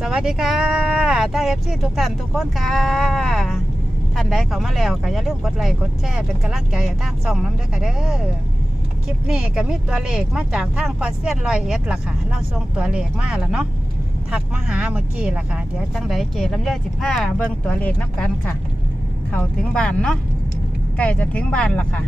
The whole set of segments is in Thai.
สวัสดีค่ะท่านเอฟซีทุกท่านทุกคนค่ะ ท่านใดเข้ามาแล้วก็อย่าลืมกดไลค์กดแชร์เป็นกำลังใจทางส่องน้ำด้วยค่ะเด้อ คลิปนี้ก็มีตัวเลขมาจากทางพอเซียนลอยเอ็ดล่ะค่ะ เราส่งตัวเลขมาแล้วเนาะ ทักมาหาเมื่อกี้ล่ะค่ะ เดี๋ยวจังใดเกลำไยสิผ้าเบิ่งตัวเลขนับกันค่ะ เข้าถึงบ้านเนาะ ใกล้จะถึงบ้านล่ะค่ะ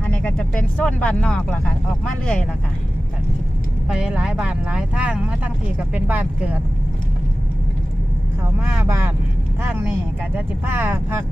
อันนี้ก็จะเป็นโซนบ้านนอกล่ะค่ะ ออกมาเรื่อยล่ะค่ะ ไปหลายบ้านหลายทางมาทั้งทีก็เป็นบ้านเกิด มาบ้านทางนี้ก็จะจิผ้าพัก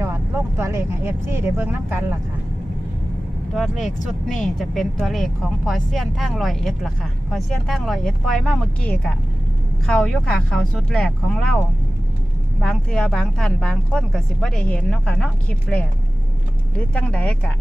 จอดลงตัวเลขให้เอฟซีเดี๋ยวเบิ่งน้ำกันล่ะค่ะ ตัวเลขสุดนี่จะเป็นตัวเลขของพอเซียนทางลอยเอ็ดล่ะค่ะพอเซียนทางลอยเอ็ดปล่อยมาเมื่อกี้กะเขายู่ค่ะเขาสุดแรกของเราบางเทือบางท่านบางคนก็สิบ่ได้เห็นเนาะค่ะเนาะคลิปแรกหรือจังใดกะ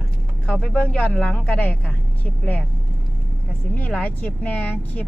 เขาไปเบิ่งย้อนหลังก็ได้ค่ะ คลิปแรกก็สิมีหลายคลิปแน่คลิป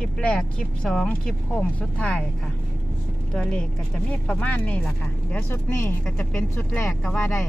ลิปแรก คลิปสองคลิปโค้งสุดท้ายค่ะ ตัวเลขก็จะมีประมาณนี้แหละค่ะ เดี๋ยวชุดนี้ก็จะเป็นชุดแรกก็ว่าได้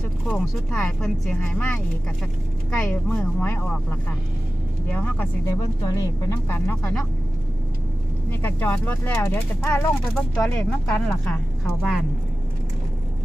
ชุดโค้งสุดท้ายเพิ่นเสียหายมากอีกก็จะใกล้มือหวยออกละค่ะ เดี๋ยวเราก็สิได้เบิ่งตัวเลขไปน้กันเนาะค่ะเนาะนี่ก็จอดรถแล้ว เดี๋ยวจะพาลงไปเบิ่งตัวเลขน้กันล่ะค่ะ เข้าบ้าน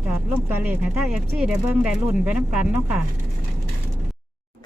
จอดลงตัวเลขให้ทาเอฟซีได้เบิ่งได้รุ่นไปน้กันเนาะค่ะ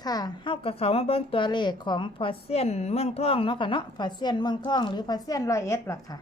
ค่ะเฮากับเขามาเบิ่งตัวเลขของพอเซียนเมืองท่องเนาะค่ะเนาะพอเซียนเมืองท่องหรือพอเซียนร้อยเอ็ดล่ะค่ะ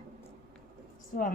ส่วน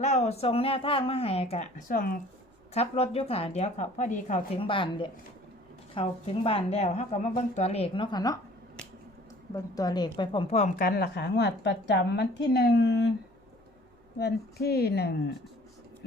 เล่าทรงแนวทางมาให้กะส่วนขับรถอยู่ค่ะ เดี๋ยวเขาพอดีเขาถึงบ้านเดี๋ยวเขาถึงบ้านแล้วเฮาก็มาเบิ่งตัวเลขเนาะค่ะเนาะเบิ่งตัวเลขไปพร้อมๆกันล่ะค่ะงวดประจำวันที่หนึ่งวันที่หนึ่ง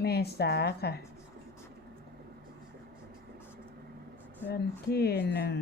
เมษาค่ะ วันที่หนึ่ง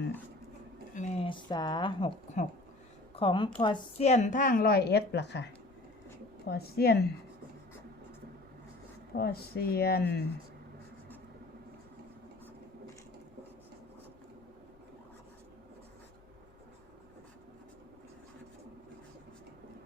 เมษาหกหกของพอเซียนทางรอยเอสล่ะค่ะ พอเซียน พอเซียน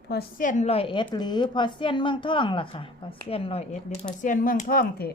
พอเซียนรอยเอสหรือพอเซียนเมืองท่องล่ะค่ะ พอเซียนรอยเอสหรือพอเซียนเมืองท่องที่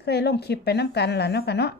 เคยลงคลิปไปน้ำกันล่ะเนาะค่ะเนาะ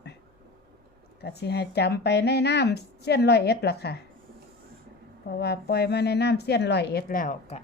ก็สิให้จำไปในน้ำเสี้ยนร้อยเอ็ดล่ะค่ะ เพราะว่าปล่อยมาในน้ำเสี้ยนร้อยเอ็ดแล้วกะ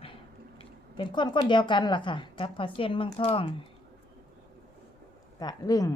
เป็นคนคนเดียวกันล่ะค่ะ กับพอเสี้ยนเมืองทองกะลึง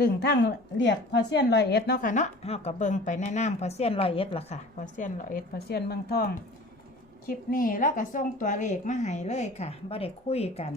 ลึงทั้งเรียกพอเสี้ยนร้อยเอ็ดเนาะค่ะเนาะเฮากับเบิ่งไปในน้ำพอเสี้ยนร้อยเอ็ดล่ะค่ะ พอเสี้ยนร้อยเอ็ดพอเสี้ยนเมืองทองคลิปนี้แล้วก็ส่งตัวเลขมาให้เลยค่ะบ่ได้คุยกัน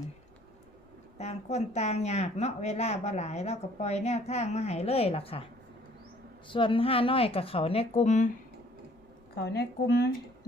ต่างคนต่างยากเนาะเวลาบ่หลายแล้วก็ปล่อยแนวทางมาให้เลยล่ะค่ะ ส่วนห้าน้อยกับเขาในกลุ่มเขาในกลุ่ม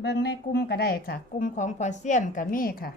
เบิ่งในกลุ่มก็ได้ค่ะ กลุ่มของพอเซียนกับมีค่ะ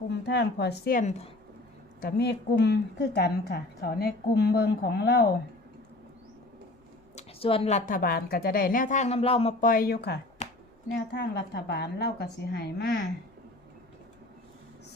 กลุ่มทางพอเซียนกับมีกลุ่มคือกันค่ะ เขาในกลุ่มเบิ่งของเราส่วนรัฐบาลก็จะได้แนวทางน้ำเล่ามาปล่อยอยู่ค่ะ แนวทางรัฐบาลเล่ากับสิใหายมา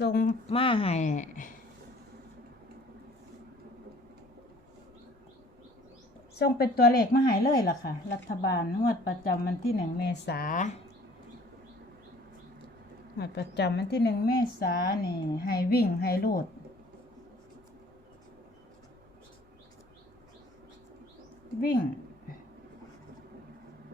ส่งมาให้ ส่งเป็นตัวเลขมาหายเลยล่ะค่ะ รัฐบาลงวดประจำวันที่หนึ่งเมษางวดประจำวันที่หนึ่งเมษานี่ให้วิ่งให้ลูด วิ่ง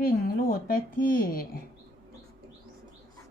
วิ่งลูดไปที่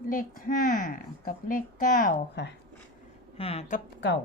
เลขห้ากับเลขเก้าค่ะหากับเก่า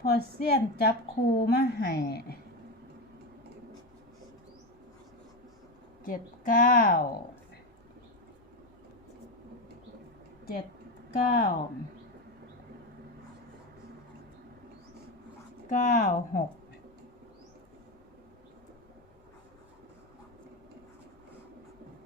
พอเสี้ยนจับคูมาให้เจ็ดเก้าเจ็ดเก้าเก้าหก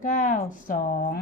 เก้าสอง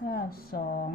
เก้าสอง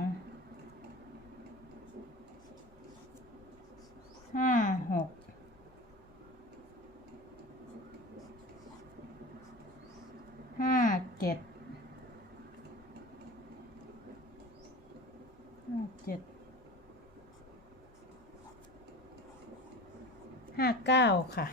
ห้าเก้าค่ะ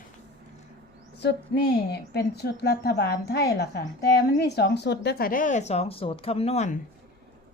ชุดนี่เป็นชุดรัฐบาลไทยล่ะค่ะ แต่มันมีสองสุดเด้ค่ะได้สองสูตรคำนวณ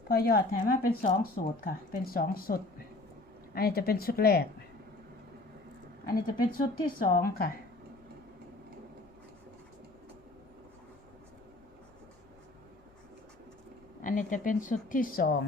พอยอดแถมมาเป็นสองสูตรค่ะ เป็นสองสุด อันนี้จะเป็นชุดแรก อันนี้จะเป็นชุดที่สองค่ะอันนี้จะเป็นชุดที่สอง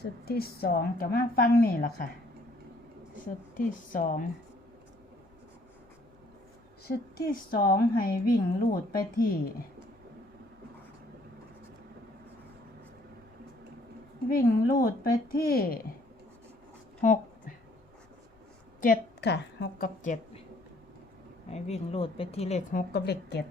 ชุดที่สองจะมาฟังนี่แหละค่ะ ชุดที่สองชุดที่สองให้วิ่งลูดไปที่ วิ่งลูดไปที่หกเจ็ดค่ะหกกับเจ็ดให้วิ่งลูดไปที่เลขหกกับเลขเจ็ด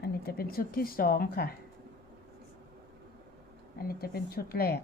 อันนี้จะเป็นชุดที่สองค่ะ อันนี้จะเป็นชุดแรก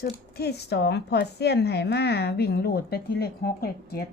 ชุดที่สองพอเสี้ยนไหมาวิ่งหลูดไปที่เลขหกเลขเจ็ด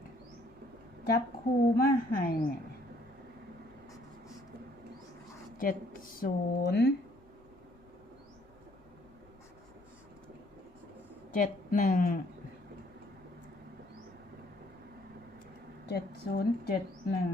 จับคูมาให้เจ็ดศูนย์เจ็ดหนึ่งเจ็ดศูนย์เจ็ดหนึ่ง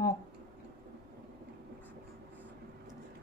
หก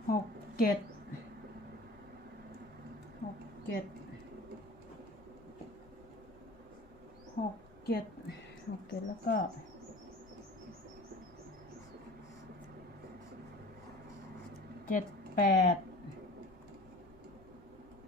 หก เจ็ดหกเจ็ดหกเจ็ดหกเจ็ดแล้วก็เจ็ดแปด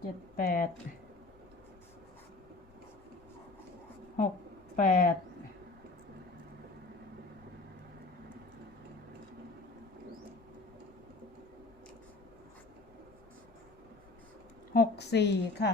เจ็ดแปดหกแปด หก สี่ค่ะ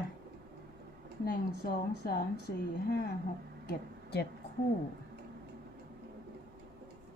หนึ่งสองสามสี่ห้าหกเจ็ดเจ็ดคู่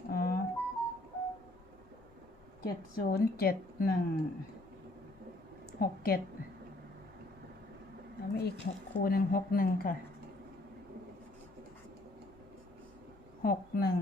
อ๋อเจ็ดศูนย์เจ็ดหนึ่งหกเจ็ดแล้วมีอีกหกคู่หนึ่งหกหนึ่งค่ะหกหนึ่ง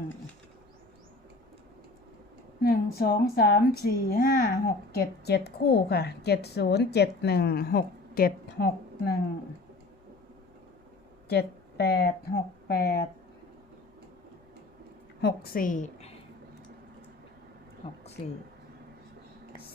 หนึ่งสองสามสี่ห้าหกเจ็ดเจ็ดคู่ค่ะเจ็ดศูนย์เจ็ดหนึ่งหกเจ็ดหกหนึ่งเจ็ดแปดหกแปดหกสี่หกสี่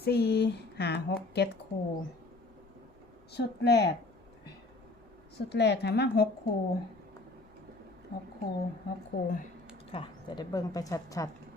สี่หาหกเจ็ดคู่ชุดแรก ชุดแรกให้มาหกคู่หกคู่หกคู่ค่ะ จะได้เบิ่งไปชัดๆ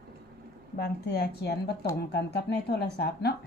บางเทือเขียนว่าตรงกันกับในโทรศัพท์เนาะ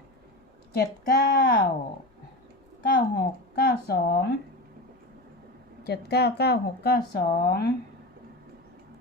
เจ็ดเก้าเก้าหกเก้าสองเจ็ดเก้าเก้าหกเก้าสอง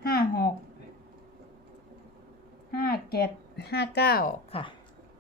ห้าหกห้าเจ็ดห้าเก้าค่ะ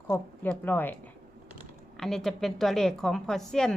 ครบเรียบร้อย อันนี้จะเป็นตัวเลขของพอเซียน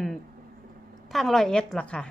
ทางร้อยเอ็ดล่ะค่ะ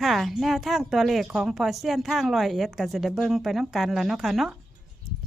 ค่ะ แนวทางตัวเลขของพอเซียนทางร้อยเอ็ดก็จะได้เบิ่งไปน้ำกันแล้วเนาะค่ะเนาะ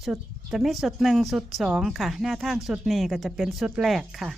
ชุด จะมีชุดหนึ่งชุดสองค่ะแนวทางชุดนี้ก็จะเป็นชุดแรกค่ะ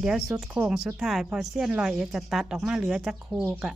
เดี๋ยวชุดโค้งสุดท้าย พอเสี้ยนลอยเอจะตัดออกมาเหลือจากครูกะ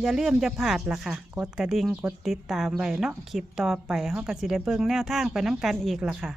อย่าลืมจะพลาดล่ะค่ะ กดกระดิ่งกดติดตามไว้เนาะคลิปต่อไปเขาก็สิได้เบิ่งแนวทางไปน้ำกันอีกล่ะค่ะ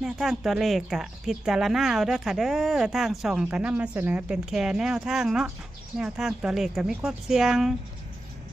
แนวทางตัวเลขกะพิจารณาเอาเด้อค่ะ เด้อทางส่องก็นำมาเสนอเป็นแค่แนวทางเนาะแนวทางตัวเลขก็มีความเสี่ยง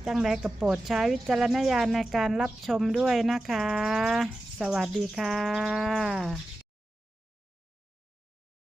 จังไรก็โปรดใช้วิจารณญาณในการรับชมด้วยนะคะ สวัสดีค่ะ